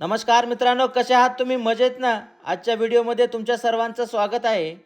नमस्कार मित्रांनो कसे आहात तुम्ही? मजेत ना? आजच्या व्हिडिओमध्ये तुमच्या सर्वांचं स्वागत आहे.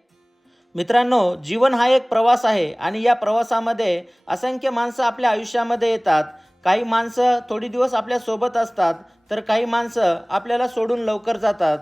मित्रांनो जीवन हा एक प्रवास आहे आणि या प्रवासामध्ये असंख्य माणसं आपल्या आयुष्यामध्ये येतात. काही माणसं थोडी दिवस आपल्यासोबत असतात तर काही माणसं आपल्याला सोडून लवकर जातात.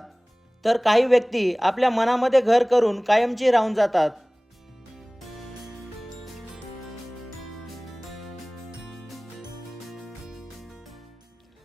तर काही व्यक्ती आपल्या मनामध्ये घर करून कायमची राहून जातात.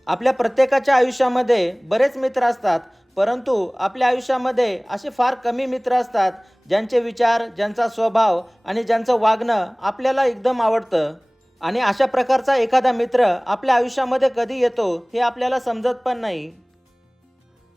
आपल्या प्रत्येकाच्या आयुष्यामध्ये बरेच मित्र असतात परंतु आपल्या आयुष्यामध्ये असे फार कमी मित्र असतात ज्यांचे विचार ज्यांचा स्वभाव आणि ज्यांचं वागणं आपल्याला एकदम आवडतं. आणि अशा प्रकारचा एखादा मित्र आपल्या आयुष्यामध्ये कधी येतो हे आपल्याला समजत पण नाही.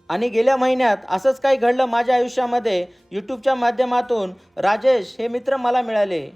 आणि गेल्या महिन्यात असंच काही घडलं माझ्या आयुष्यामध्ये. यूट्यूबच्या माध्यमातून राजेश हे मित्र मला मिळाले.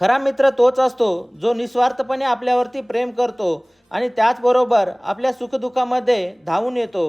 खरा मित्र तोच असतो जो निस्वार्थपणे आपल्यावरती प्रेम करतो आणि त्याचबरोबर आपल्या सुखदुःखामध्ये धावून येतो.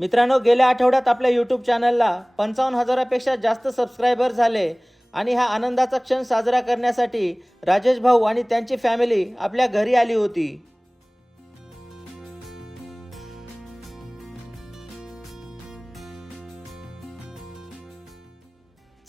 मित्रांनो गेल्या आठवड्यात आपल्या यूट्यूब चॅनलला पंचावन्न हजारापेक्षा जास्त सबस्क्रायबर झाले आणि हा आनंदाचा क्षण साजरा करण्यासाठी राजेश भाऊ आणि त्यांची फॅमिली आपल्या घरी आली होती.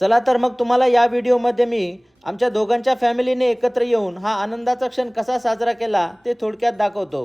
चला तर मग तुम्हाला या व्हिडिओमध्ये मी आमच्या दोघांच्या फॅमिलीने एकत्र येऊन हा आनंदाचा क्षण कसा साजरा केला ते थोडक्यात दाखवतो.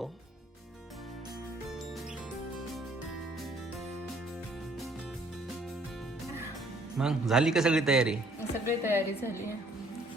मग झाली का सगळी तयारी? सगळी तयारी झाली आहे.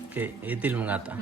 ओके येतील मग आता.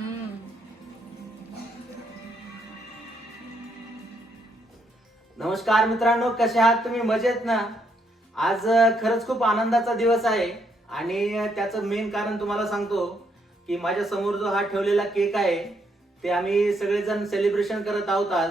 नमस्कार मित्रांनो कसे आहात तुम्ही? मजेत ना? आज खरंच खूप आनंदाचा दिवस आहे. आणि त्याचं मेन कारण तुम्हाला सांगतो की माझ्यासमोर जो हा ठेवलेला केक आहे ते आम्ही सगळेजण सेलिब्रेशन करत आहोत आज.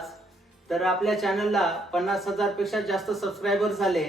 तर आपल्या चॅनलला पन्नास हजारपेक्षा जास्त सबस्क्रायबर्स झाले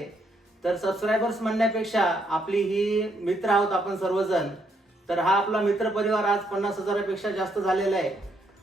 तर सबस्क्रायबर्स म्हणण्यापेक्षा आपली ही मित्र आहोत आपण सर्वजण. तर हा आपला मित्र परिवार आज पन्नास हजारापेक्षा जास्त झालेला आहे.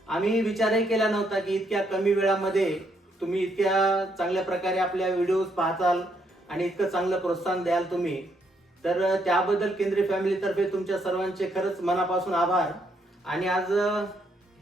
आम्ही विचारही केला नव्हता की इतक्या कमी वेळामध्ये तुम्ही इतक्या चांगल्या प्रकारे आपल्या व्हिडिओज पाहताल आणि इतकं चांगलं प्रोत्साहन द्याल तुम्ही. तर त्याबद्दल केंद्रीय फॅमिलीतर्फे तुमच्या सर्वांचे खरंच मनापासून आभार. आणि आज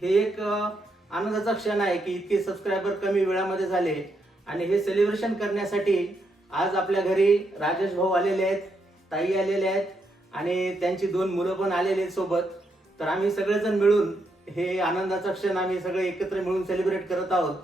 हे एक आनंदाचा क्षण आहे की इतके सबस्क्रायबर कमी वेळामध्ये झाले. आणि हे सेलिब्रेशन करण्यासाठी आज आपल्या घरी राजेश भाऊ आलेले आहेत ताई आलेले आहेत आणि त्यांची दोन मुलं पण आलेले आहेत सोबत. तर आम्ही सगळेजण मिळून हे आनंदाचा क्षण आम्ही सगळे एकत्र मिळून सेलिब्रेट करत आहोत.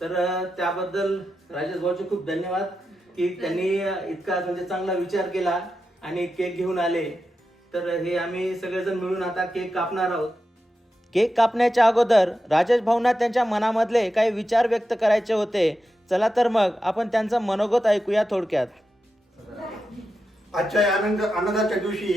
तर त्याबद्दल राजेश भाऊचे खूप धन्यवाद की त्यांनी इतका म्हणजे चांगला विचार केला. आणि केक घेऊन आले. तर हे आम्ही सगळेजण मिळून आता केक कापणार आहोत. केक कापण्याच्या अगोदर राजेश भाऊंना त्यांच्या मनामधले काही विचार व्यक्त करायचे होते. चला तर मग आपण त्यांचं मनोगत ऐकूया थोडक्यात. आजच्या या आनंद आनंदाच्या दिवशी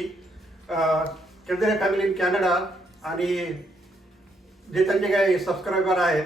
केंद्रीय फॅमिली इन कॅनडा आणि जे त्यांचे काही सबस्क्रायबर आहेत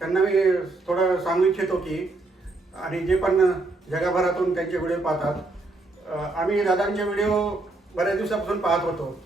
त्यांना मी थोडं सांगू इच्छितो की आणि जे पण जगभरातून त्यांचे व्हिडिओ पाहतात आम्ही दादांचे व्हिडिओ बऱ्याच दिवसापासून पाहत होतो.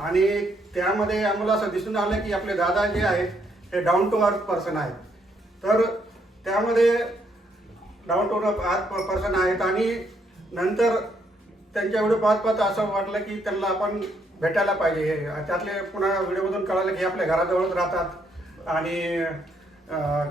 आणि त्यामध्ये आम्हाला असं दिसून आलं की आपले दादा जे आहेत हे डाऊन टू अर्थ पर्सन आहेत. तर त्यामध्ये डाऊन टू अर्थ पर्सन आहेत आणि नंतर त्यांच्या व्हिडिओ पाहत पाहत असं वाटलं की त्यांना आपण भेटायला पाहिजे. हे त्यातले पुन्हा व्हिडिओमधून कळालं की हे आपल्या घराजवळच राहतात आणि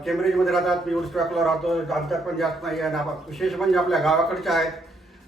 केम्ब्रिजमध्ये राहतात मी उडस्टॉकला राहतो अंतर पण जास्त नाही आहे ना विशेष म्हणजे आपल्या गावाकडच्या आहेत.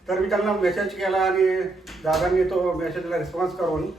तर मी त्यांना मेसेज केला आणि दादांनी तो मेसेजला रिस्पॉन्स करून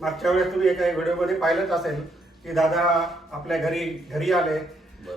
मागच्या वेळेस तुम्ही एका व्हिडिओमध्ये पाहिलंच असेल की दादा आपल्या घरी घरी आले.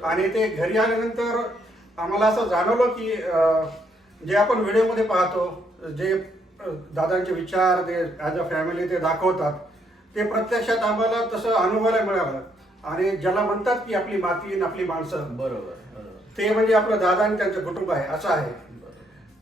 आणि ते घरी आल्यानंतर आम्हाला असं जाणवलं की जे आपण व्हिडिओमध्ये पाहतो जे दादांचे विचार ते ॲज अ फॅमिली ते दाखवतात ते प्रत्यक्षात आम्हाला तसं अनुभवायला मिळालं. आणि ज्याला म्हणतात की आपली माती आणि आपली माणसं. बरोबर. ते म्हणजे आपलं दादा आणि त्यांचं कुटुंब आहे असं आहे.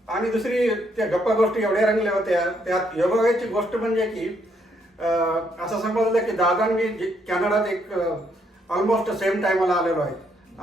आणि दुसरी त्या गप्पा गोष्टी एवढ्या रंगल्या होत्या त्यात योगाची गोष्ट म्हणजे की असं समजलं की दादा मी कॅनडात एक ऑलमोस्ट सेम टायमाला आलेलो आहे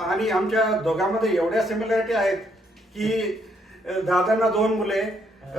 आणि आमच्या दोघांमध्ये एवढ्या सिमिलॅरिटी आहेत की दादांना दोन मुले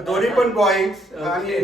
दोन्ही पण बॉईज आणि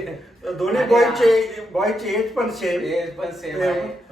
दोन्ही बॉयचे बॉयचे एज पण सेम Age पण.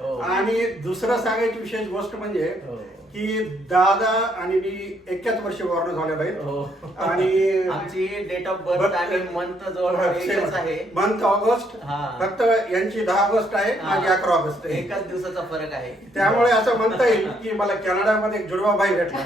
हो. आणि दुसरं सांगायची विशेष गोष्ट म्हणजे हो. की दादा आणि मी एकाच वर्षी वर्ण झालेलो आहे हो. आणि आमची डेट ऑफ बर्थ आणि मंथ जवळ एकच आहे. Month August. हा. फक्त यांची दहा ऑगस्ट आहे माझी हा. अकरा ऑगस्ट आहे. एकाच दिवसाचा फरक आहे. त्यामुळे असं म्हणता येईल की मला कॅनडामध्ये एक जुडवा भाई भेटला.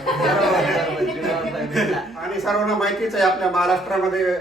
आणि सर्वांना माहितीच आहे आपल्या महाराष्ट्रामध्ये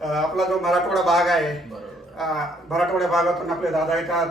अं, आपला जो मराठवाडा भाग आहे. अं, मराठवाड्या भागातून आपले दादा येतात.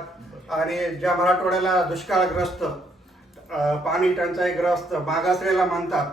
आणि ज्या मराठवाड्याला दुष्काळग्रस्त पाणी टंचाईग्रस्त मागासलेला म्हणतात.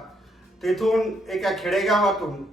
तिथून एका खेडेगावातून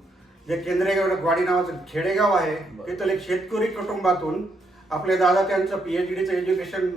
जे केंद्रीय वाडी नावाचं खेडेगाव आहे तिथं एक शेतकरी कुटुंबातून आपले दादा त्यांचं पीएच डीचं एज्युकेशन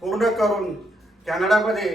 पूर्ण करून कॅनडामध्ये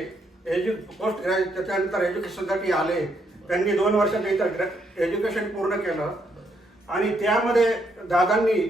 एज्यु पोस्ट ग्रॅज्युएट त्याच्यानंतर एज्युकेशनसाठी आले. त्यांनी दोन वर्षाचं इथं एज्युकेशन पूर्ण केलं. आणि त्यामध्ये दादांनी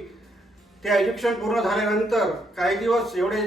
ते एज्युकेशन पूर्ण झाल्यानंतर काही दिवस एवढे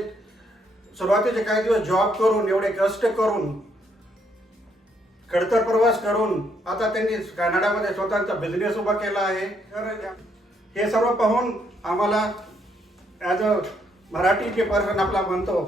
सुरुवातीचे काही दिवस जॉब करून एवढे कष्ट करून खडतर प्रवास करून आता त्यांनी कॅनडामध्ये स्वतःचा बिझनेस उभा केला आहे. तर हे सर्व पाहून आम्हाला ॲज अ मराठी जे पर्सन आपला म्हणतो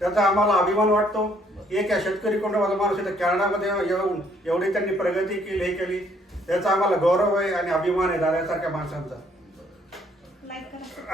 त्याचा आम्हाला अभिमान वाटतो. एक या शेतकरी कुटुंबाचा माणूस इथं कॅनडामध्ये येऊन एवढी त्यांनी प्रगती केली हे केली. त्याचा आम्हाला गौरव आहे आणि अभिमान आहे दादासारख्या माणसांचा.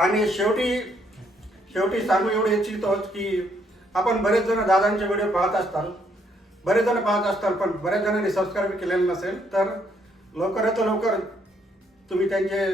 आणि शेवटी शेवटी सांगू एवढं इच्छितो की आपण बरेच जण दादांचे व्हिडिओ पाहत असताल. बरेच जण पाहत असताल पण बऱ्याच जणांनी सबस्क्राईब केलेलं नसेल तर लवकरात लवकर तुम्ही त्यांचे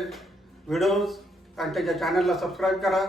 व्हिडिओज आणि त्यांच्या चॅनलला सबस्क्राईब करा.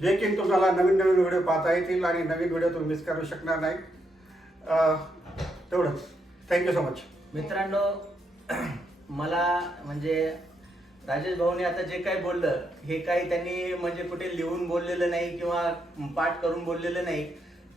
जे की तुम्हाला नवीन नवीन व्हिडिओ पाहता येतील आणि नवीन व्हिडिओ तुम्ही मिस करू शकणार नाही. तेवढंच. थँक्यू सो मच मित्रांनो मला म्हणजे राजेश भाऊने आता जे काही बोललं हे काही त्यांनी म्हणजे कुठे लिहून बोललेलं नाही किंवा पाठ करून बोललेलं नाही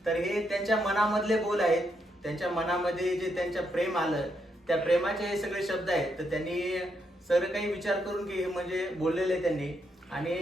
तर हे त्यांच्या मनामधले बोल आहेत. त्यांच्या मनामध्ये जे त्यांच्या प्रेम आलं त्या प्रेमाचे हे सगळे शब्द आहेत. तर त्यांनी सर काही विचार करून की हे म्हणजे बोललेले त्यांनी. आणि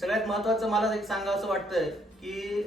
सगळ्यात महत्वाचं मला एक सांगावं असं वाटतं की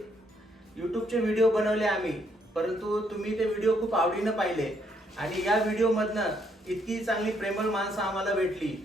युट्यूबचे व्हिडिओ बनवले आम्ही परंतु तुम्ही ते व्हिडिओ खूप आवडीनं पाहिले. आणि या व्हिडिओमधनं इतकी चांगली प्रेमळ माणसं आम्हाला भेटली.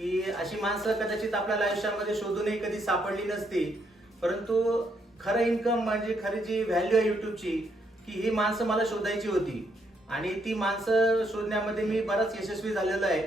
की अशी माणसं कदाचित आपल्याला आयुष्यामध्ये शोधूनही कधी सापडली नसती परंतु खरं इन्कम म्हणजे खरी जी व्हॅल्यू आहे युट्यूबची की ही माणसं मला शोधायची होती. आणि ती माणसं शोधण्यामध्ये मी बराच यशस्वी झालेलो आहे.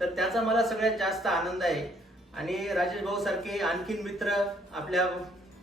तर त्याचा मला सगळ्यात जास्त आनंद आहे. आणि राजेश भाऊ सारखे आणखीन मित्र आपल्या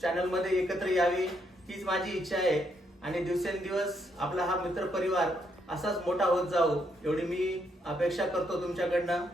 चॅनलमध्ये एकत्र यावे हीच माझी इच्छा आहे. आणि दिवसेंदिवस आपला हा मित्र परिवार असाच मोठा होत जाओ एवढी मी अपेक्षा करतो तुमच्याकडनं.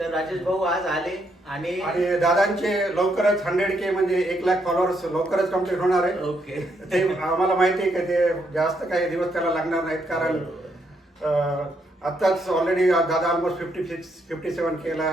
तर राजेश भाऊ आज आले आणि आणि दादांचे लवकरच हंड्रेड के म्हणजे एक लाख फॉलोअर्स लवकरच कंप्लीट होणार आहे. ओके. ते आम्हाला माहिती आहे की ते जास्त काही दिवस त्याला लागणार नाहीत कारण अं, आत्ताच ऑलरेडी दादा almost fifty six fifty seven केला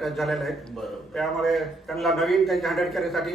टच झालेला आहे. बरोबर. त्यामुळे त्यांना नवीन त्यांच्या हंड्रेड करण्यासाठी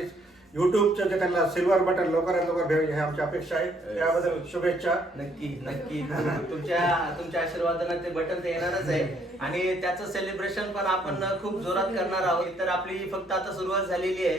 युट्यूबचं जे त्यांना सिल्वर बटन लवकरात लवकर भेटेल ही आमची अपेक्षा आहे. त्याबद्दल शुभेच्छा. नक्की नक्की. तुमच्या तुमच्या आशीर्वादानं ते बटन ते येणारच आहे. आणि त्याचं सेलिब्रेशन पण आपण खूप जोरात करणार आहोत. तर आपली फक्त आता सुरुवात झालेली आहे.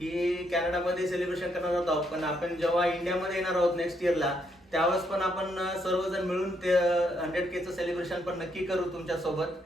की कॅनडामध्ये सेलिब्रेशन करणार आहोत. पण आपण जेव्हा इंडियामध्ये येणार आहोत नेक्स्ट इयरला त्यावेळेस पण आपण सर्वजण मिळून ते हंड्रेड केचं सेलिब्रेशन पण नक्की करू तुमच्यासोबत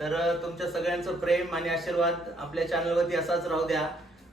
तर तुमच्या सगळ्यांचं प्रेम आणि आशीर्वाद आपल्या चॅनलवरती असाच राहू द्या.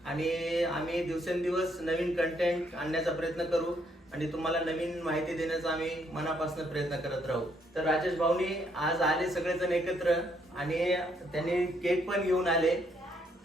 आणि आम्ही दिवसेंदिवस नवीन कंटेंट आणण्याचा प्रयत्न करू आणि तुम्हाला नवीन माहिती देण्याचा आम्ही मनापासून प्रयत्न करत राहू. तर राजेश भाऊनी आज आले सगळेजण एकत्र आणि त्यांनी केक पण घेऊन आले.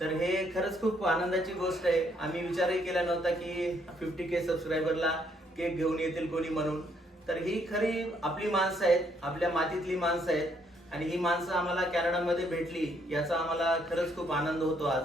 तर हे खरंच खूप आनंदाची गोष्ट आहे. आम्ही विचारही केला नव्हता की फिफ्टी के सबस्क्रायबरला केक घेऊन येतील कोणी म्हणून. तर ही खरी आपली माणसं आहेत आपल्या मातीतली माणसं आहेत आणि ही माणसं आम्हाला कॅनडामध्ये भेटली याचा आम्हाला खरंच खूप आनंद होतो आज.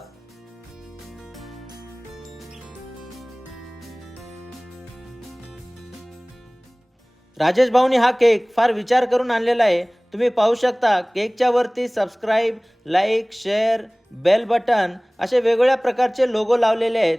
राजेश भाऊनी हा केक फार विचार करून आणलेला आहे. तुम्ही पाहू शकता केकच्या वरती subscribe like share bell button असे वेगवेगळ्या प्रकारचे लोगो लावलेले आहेत.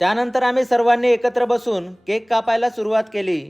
त्यानंतर आम्ही सर्वांनी एकत्र बसून केक कापायला सुरुवात केली.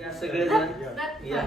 या सगळेजण या.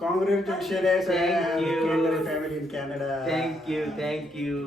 Congratulation Thank you. Family in Canada thank you thank you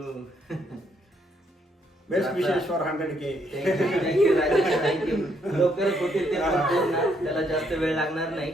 best आता- विशेष for hundred K thank you thank you Rajesh thank you लवकरच होतील ते पण पूर्ण त्याला जास्त वेळ लागणार नाही.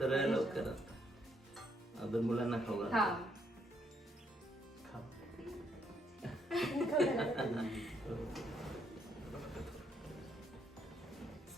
तर लवकरच अजून मुलांना खाऊ घाला. हा खाऊ.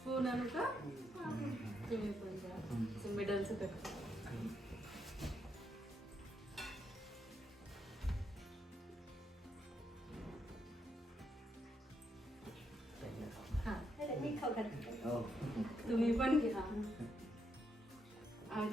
स्पून आणू का तुम्ही पण द्या मिडलचं कट हा हो. तुम्ही पण घ्या.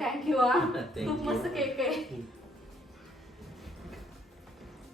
थँक्यू हा. Thank खूप you. मस्त केक आहे.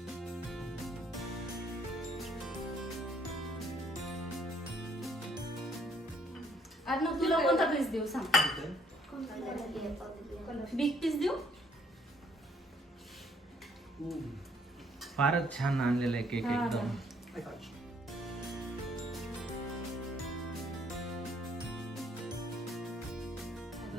अर्णव तुला कोणता पीस देऊ? सांग. बिग पीस देऊ? फारच छान आणलेलं आहे केक हा, एकदम.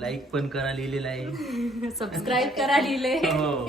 लाईक पण करा लिहिलेलं आहे. सबस्क्राईब करा लिहिले. हो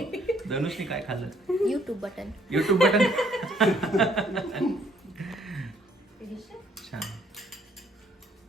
धनुषने काय खाल्लं? YouTube button YouTube button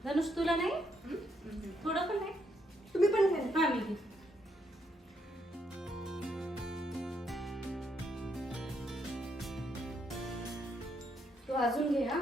Dhanush तुला नाही? थोडं पण नाही? तुम्ही पण हा मी घेते. तू अजून घे हा.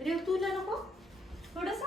रेव तुला नको? थोडस?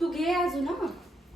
तू घे अजून हा.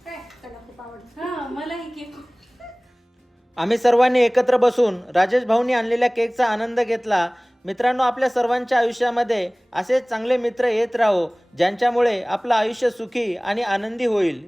हा मला ही केक. आम्ही सर्वांनी एकत्र बसून राजेश भाऊनी आणलेल्या केकचा आनंद घेतला. मित्रांनो आपल्या सर्वांच्या आयुष्यामध्ये असेच चांगले मित्र येत राहो ज्यांच्यामुळे आपलं आयुष्य सुखी आणि आनंदी होईल.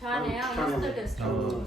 छान आहे हा, मस्त टेस्ट.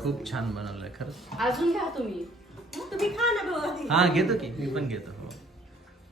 खूप छान बनवलंय खरंच. अजून घ्या तुम्ही. तुम्ही खा ना भाऊ हा घेतो की मी पण घेतो. हो.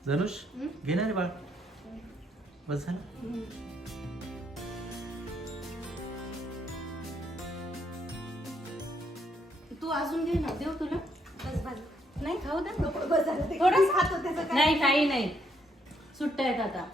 धनुष घेणार बाळ. बस झालं. तू अजून घे ना देऊ तुला. नाही खाऊ दे. बस झालं ते. थोडंसं. खात होते. नाही काही नाही. सुट्ट्या आहेत आता.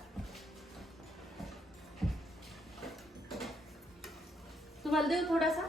तुम्हाला देऊ थोडासा?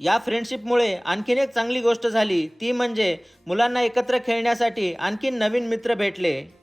या फ्रेंडशिपमुळे आणखीन एक चांगली गोष्ट झाली. ती म्हणजे मुलांना एकत्र खेळण्यासाठी आणखीन नवीन मित्र भेटले.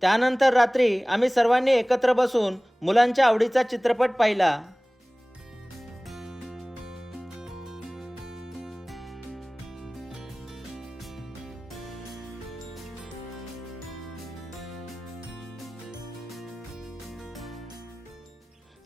त्यानंतर रात्री आम्ही सर्वांनी एकत्र बसून मुलांच्या आवडीचा चित्रपट पाहिला.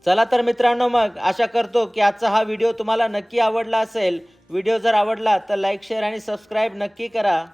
चला तर मित्रांनो मग आशा करतो की आजचा हा व्हिडिओ तुम्हाला नक्की आवडला असेल. व्हिडिओ जर आवडला तर लाईक शेअर आणि सबस्क्राईब नक्की करा.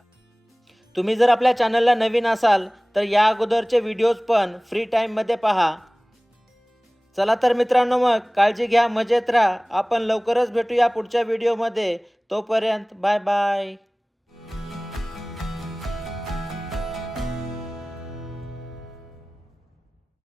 तुम्ही जर आपल्या चॅनलला नवीन असाल तर या अगोदरचे व्हिडिओज पण फ्री टाईममध्ये पहा. चला तर मित्रांनो मग काळजी घ्या मजेत राहा. आपण लवकरच भेटूया पुढच्या व्हिडिओमध्ये तोपर्यंत बाय बाय